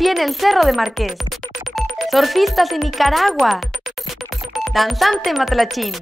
En el Cerro de Marqués. Surfistas en Nicaragua. Danzante Matlachín.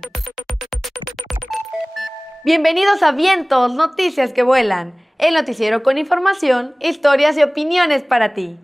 Bienvenidos a Vientos, noticias que vuelan. El noticiero con información, historias y opiniones para ti.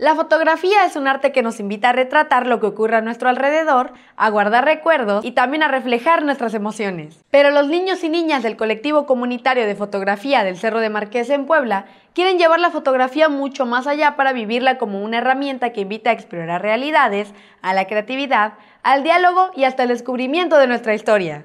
La fotografía es un arte que nos invita a retratar lo que ocurre a nuestro alrededor, a guardar recuerdos y también a reflejar nuestras emociones. Pero los niños y niñas del colectivo comunitario de fotografía del Cerro de Marqués en Puebla quieren llevar la fotografía mucho más allá para vivirla como una herramienta que invita a explorar realidades, a la creatividad, al diálogo y hasta el descubrimiento de nuestra historia.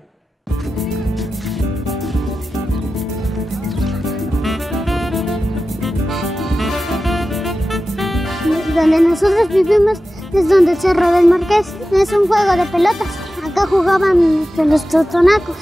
Donde nosotros vivimos es donde el Cerro del Marqués. Es un juego de pelotas. Acá jugaban los totonacos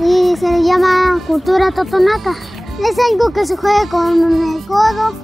y se llama cultura totonaca. Es algo que se juega con el codo,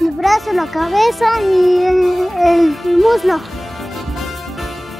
el brazo, la cabeza y el, muslo.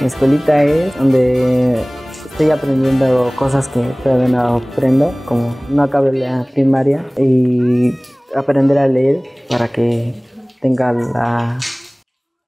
Mi escuelita es donde estoy aprendiendo cosas que todavía no aprendo, como no acabé la primaria y aprender a leer para que tenga la,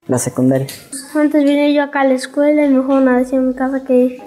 la secundaria. Antes vine yo acá a la escuela y me dijo una vez en mi casa que,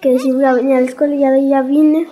que si voy a venir a la escuela y ya de ahí ya vine.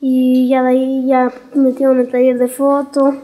Y ya de ahí ya metieron el taller de foto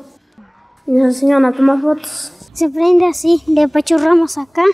y nos enseñaron a tomar fotos. Se prende así, le apachurramos acá,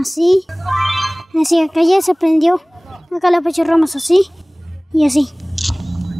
así. Así, acá ya se prendió. Acá le apachurramos así y así.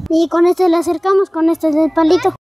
Y con este le acercamos, con este del palito.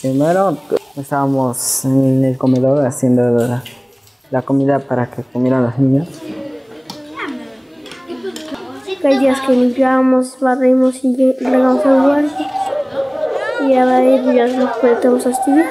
Primero estábamos en el comedor haciendo la, comida para que comieran los niños. Hay días que limpiamos, barrimos y regamos el huerto. Y a la vez ya nos podemos estudiar.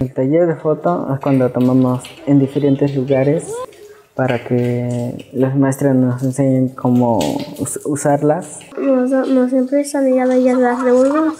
El taller de foto es cuando tomamos en diferentes lugares para que las maestras nos enseñen cómo usarlas. Nos, nos emprestan y ya las devolvemos.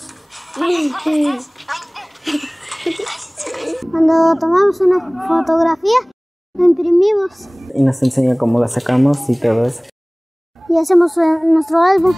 Cuando tomamos una fotografía, la imprimimos. Y nos enseña cómo la sacamos y todo eso. Y hacemos eh, nuestro álbum.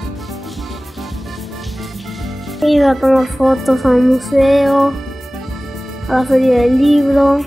He ido a tomar fotos al museo, a la feria del libro,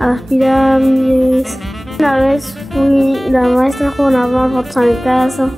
a las pirámides. Una vez fui, la maestra fue a tomar fotos a mi casa,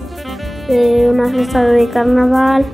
de una fiesta de carnaval,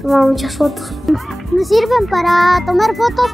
tomaba muchas fotos. Me sirven para tomar fotos,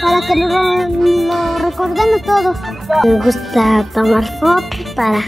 para que lo, lo recordemos todos. Me gusta tomar fotos para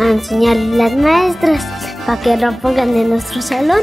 enseñarle a las maestras, para que lo pongan en nuestro salón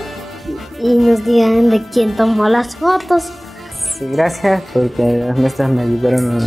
y nos digan de quién tomó las fotos. Sí, gracias porque las maestras me ayudaron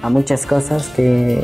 a muchas cosas que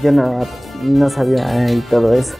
yo no, no sabía y todo eso.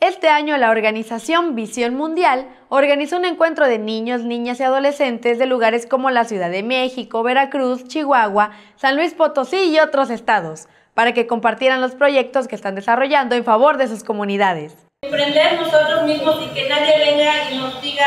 Este año la organización Visión Mundial organizó un encuentro de niños, niñas y adolescentes de lugares como la Ciudad de México, Veracruz, Chihuahua, San Luis Potosí y otros estados, para que compartieran los proyectos que están desarrollando en favor de sus comunidades. Emprender nosotros mismos y que nadie venga y nos diga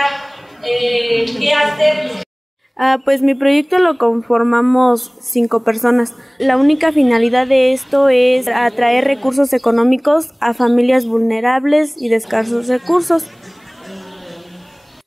eh, qué hacer. Ah, pues mi proyecto lo conformamos cinco personas. La única finalidad de esto es atraer recursos económicos a familias vulnerables y de escasos recursos.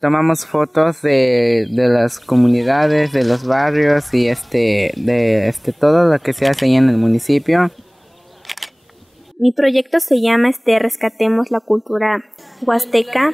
Tomamos fotos de, de las comunidades, de los barrios y este, de este, todo lo que se hace ahí en el municipio. Mi proyecto se llama este Rescatemos la cultura huasteca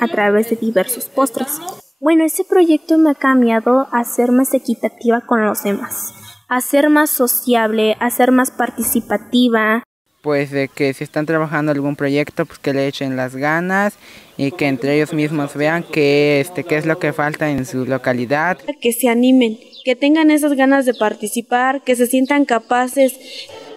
a través de diversos postres. Bueno, ese proyecto me ha cambiado a ser más equitativa con los demás, a ser más sociable, a ser más participativa. Pues de que si están trabajando algún proyecto, pues que le echen las ganas y que entre ellos mismos vean qué, este, qué es lo que falta en su localidad. Que se animen, que tengan esas ganas de participar, que se sientan capaces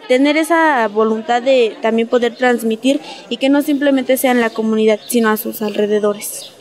tener esa voluntad de también poder transmitir y que no simplemente sea en la comunidad, sino a sus alrededores.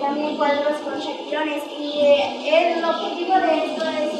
también cuadros con y el objetivo de esto es...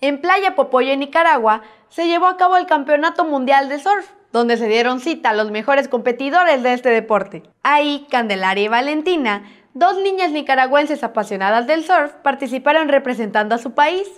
En Playa Popoyo, en Nicaragua, se llevó a cabo el Campeonato Mundial de Surf, donde se dieron cita a los mejores competidores de este deporte. Ahí, Candelaria y Valentina dos niñas nicaragüenses apasionadas del surf participaron representando a su país.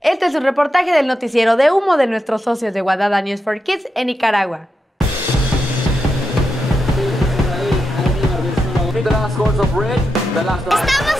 Este es un reportaje del noticiero de humo de nuestros socios de Guadada News for Kids en Nicaragua. Estamos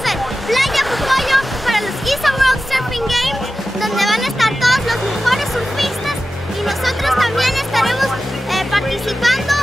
en Playa Pucoyo para los ISA World Surfing Games, donde van a estar todos los mejores surfistas y nosotros también estaremos eh, participando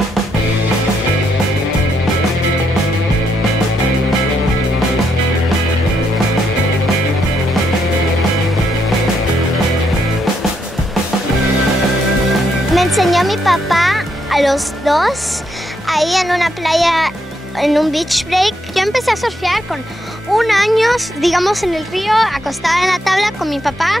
los dos ahí en una playa, en un beach break. Yo empecé a surfear con un año, digamos, en el río, acostada en la tabla con mi papá.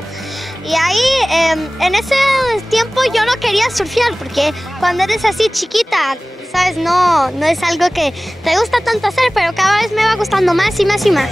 Y ahí, em, en ese tiempo yo no quería surfear porque cuando eres así chiquita, sabes, no, no es algo que te gusta tanto hacer, pero cada vez me va gustando más y más y más.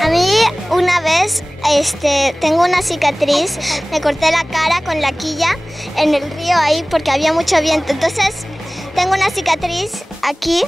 A mí una vez este, tengo una cicatriz, me corté la cara con la quilla en el río ahí porque había mucho viento. Entonces tengo una cicatriz aquí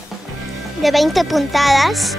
de 20 puntadas.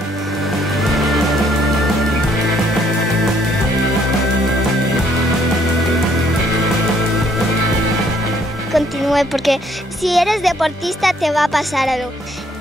Continúe porque si eres deportista te va a pasar algo.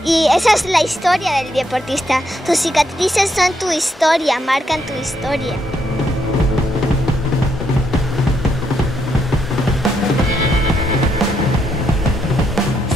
Y esa es la historia del deportista. Tus cicatrices son tu historia, marcan tu historia.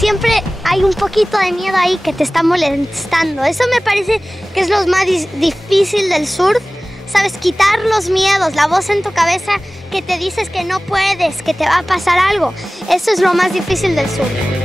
Siempre hay un poquito de miedo ahí que te está molestando. Eso me parece que es lo más difícil del surf. Sabes, quitar los miedos, la voz en tu cabeza que te dices que no puedes, que te va a pasar algo. Eso es lo más difícil del surf.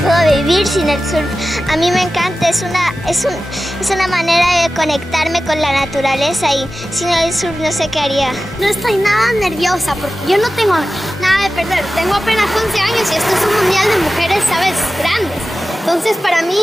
Puedo vivir sin el surf. A mí me encanta, es una, es un, es una manera de conectarme con la naturaleza y sin el surf no sé qué haría. No estoy nada nerviosa porque yo no tengo nada de perder. Tengo apenas 11 años y esto es un mundial de mujeres, sabes, grandes. Entonces para mí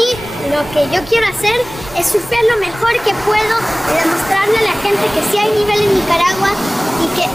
lo que yo quiero hacer es surfear lo mejor que puedo y demostrarle a la gente que sí hay nivel en Nicaragua y que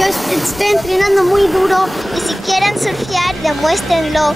yo est- estoy entrenando muy duro. Y si quieren surfear, demuéstrenlo.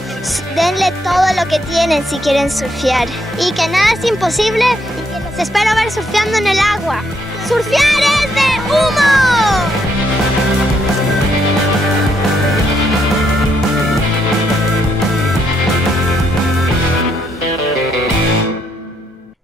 Denle todo lo que tienen si quieren surfear. Y que nada es imposible y que los espero ver surfeando en el agua. ¡Surfear es de humo!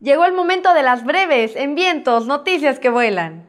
Llegó el momento de las breves, en vientos, noticias que vuelan.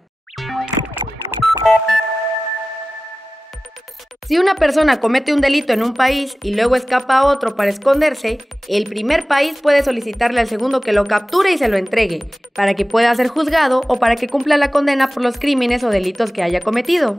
Si una persona comete un delito en un país y luego escapa a otro para esconderse, el primer país puede solicitarle al segundo que lo capture y se lo entregue, para que pueda ser juzgado o para que cumpla la condena por los crímenes o delitos que haya cometido.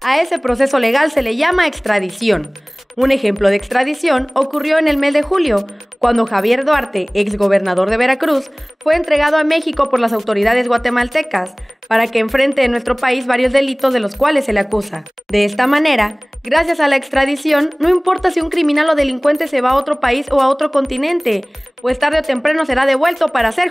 A ese proceso legal se le llama extradición. Un ejemplo de extradición ocurrió en el mes de julio, cuando Javier Duarte, exgobernador de Veracruz, fue entregado a México por las autoridades guatemaltecas para que enfrente en nuestro país varios delitos de los cuales se le acusa. De esta manera, gracias a la extradición, no importa si un criminal o delincuente se va a otro país o a otro continente, pues tarde o temprano será devuelto para hacer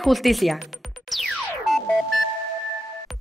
justicia.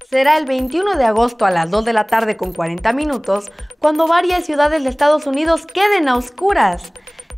Será el 21 de agosto a las 2 de la tarde con 40 minutos cuando varias ciudades de Estados Unidos queden a oscuras.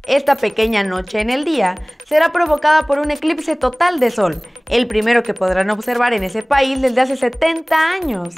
Esta pequeña noche en el día será provocada por un eclipse total de sol, el primero que podrán observar en ese país desde hace 70 años.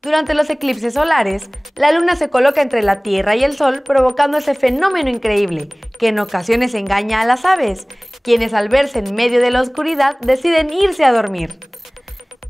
Durante los eclipses solares, la luna se coloca entre la Tierra y el Sol provocando ese fenómeno increíble que en ocasiones engaña a las aves, quienes al verse en medio de la oscuridad deciden irse a dormir.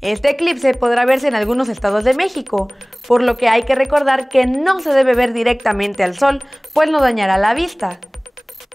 Este eclipse podrá verse en algunos estados de México, por lo que hay que recordar que no se debe ver directamente al sol, pues no dañará la vista.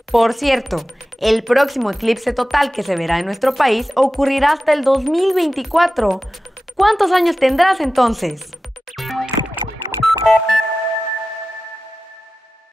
Por cierto, el próximo eclipse total que se verá en nuestro país ocurrirá hasta el 2024. ¿Cuántos años tendrás entonces?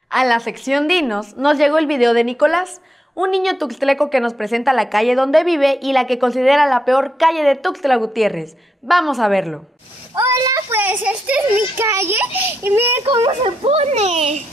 A la sección Dinos nos llegó el video de Nicolás, un niño tuxtleco que nos presenta la calle donde vive y la que considera la peor calle de Tuxtla Gutiérrez. Vamos a verlo. Hola, pues esta es mi calle y mira cómo se pone.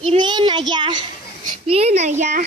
Y miren allá, miren allá,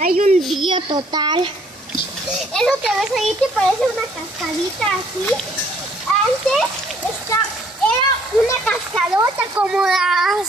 hay un río total. Es lo que ves ahí que parece una cascadita así. Antes está, era una cascadota como las,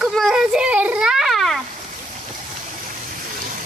como las de verdad.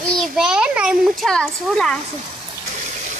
Y ven, hay mucha basura.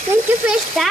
¿Ven qué feo está?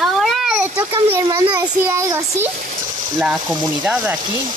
Ahora le toca a mi hermano decir algo así. La comunidad de aquí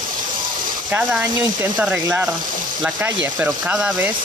cada año intenta arreglar la calle, pero cada vez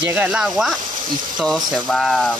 llega el agua y todo se va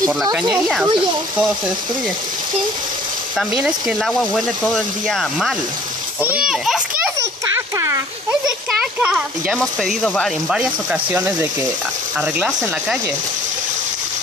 Y por la se cañería. o sea, destruye. todo se destruye. Sí. También es que el agua huele todo el día mal. Sí, Horrible. es que es de caca, es de caca. Ya hemos pedido en varias ocasiones de que arreglasen la calle,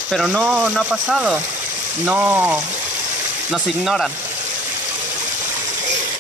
pero no, no ha pasado. No nos ignoran.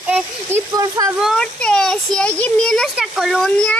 Eh, y por favor, te- si alguien viene a esta colonia,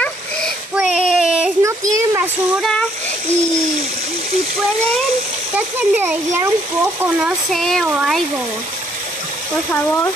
pues no tienen basura y si pueden, traten de guiar un poco, no sé, o algo. Por favor.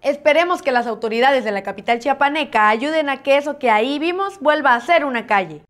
Esperemos que las autoridades de la capital chiapaneca ayuden a que eso que ahí vimos vuelva a ser una calle.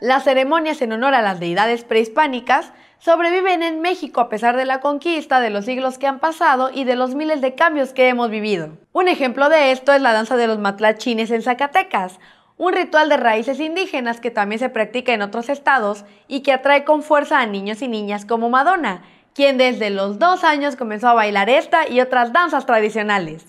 Las ceremonias en honor a las deidades prehispánicas sobreviven en México a pesar de la conquista, de los siglos que han pasado y de los miles de cambios que hemos vivido. Un ejemplo de esto es la danza de los matlachines en Zacatecas, un ritual de raíces indígenas que también se practica en otros estados y que atrae con fuerza a niños y niñas como Madonna, quien desde los dos años comenzó a bailar esta y otras danzas tradicionales.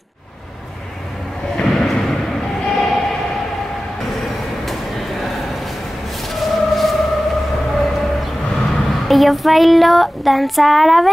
Yo bailo danza árabe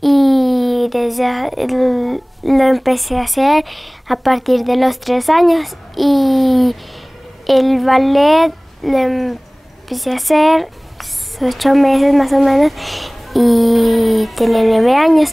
y desde lo empecé a hacer a partir de los tres años y el ballet lo empecé a hacer ocho meses más o menos y tenía nueve años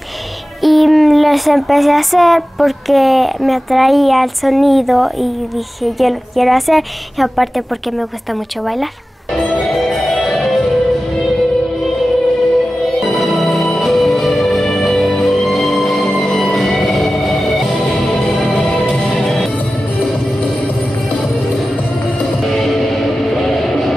y los empecé a hacer porque me atraía el sonido y dije yo lo quiero hacer y aparte porque me gusta mucho bailar.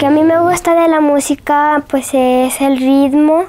Que a mí me gusta de la música pues es el ritmo,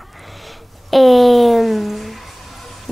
em,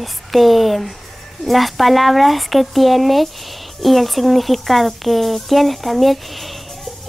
este, las palabras que tiene y el significado que tiene también.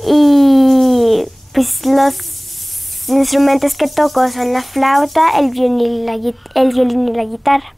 Y pues los instrumentos que toco son la flauta, el violín y la, el violín y la guitarra.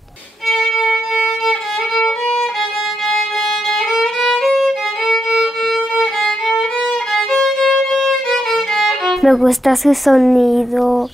Me gusta su sonido,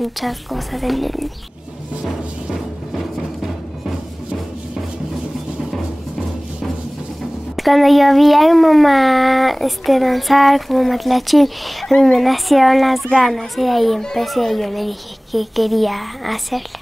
muchas cosas del violín. Cuando yo vi a mi mamá este, danzar como matlachín, a mí me nacieron las ganas y ahí empecé. Yo le dije que quería hacerlo.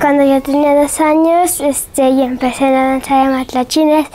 Cuando yo tenía dos años, este, yo empecé a danza de matlachines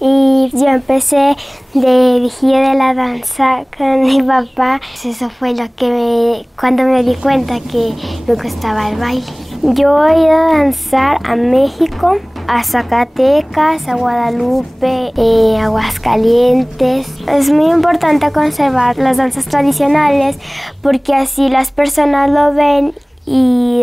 y yo empecé de vigía de la danza con mi papá. Eso fue lo que me, cuando me di cuenta que me gustaba el baile. Yo he ido a danzar a México, a Zacatecas, a Guadalupe, eh, Aguascalientes. Es muy importante conservar las danzas tradicionales porque así las personas lo ven y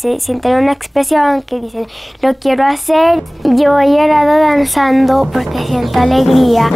se sienten una expresión que dicen lo quiero hacer. Yo he llorado danzando porque siento alegría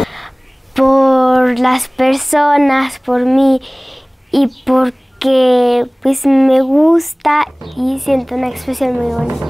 por las personas, por mí y porque pues me gusta y siento una expresión muy bonita.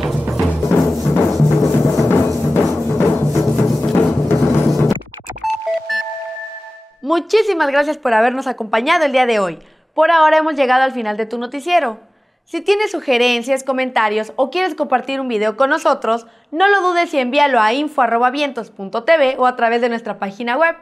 Muchísimas gracias por habernos acompañado el día de hoy. Por ahora hemos llegado al final de tu noticiero. Si tienes sugerencias, comentarios o quieres compartir un video con nosotros, no lo dudes y envíalo a info.vientos.tv o a través de nuestra página web.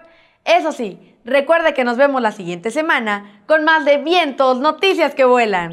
Eso sí, recuerda que nos vemos la siguiente semana con más de Vientos, noticias que vuelan.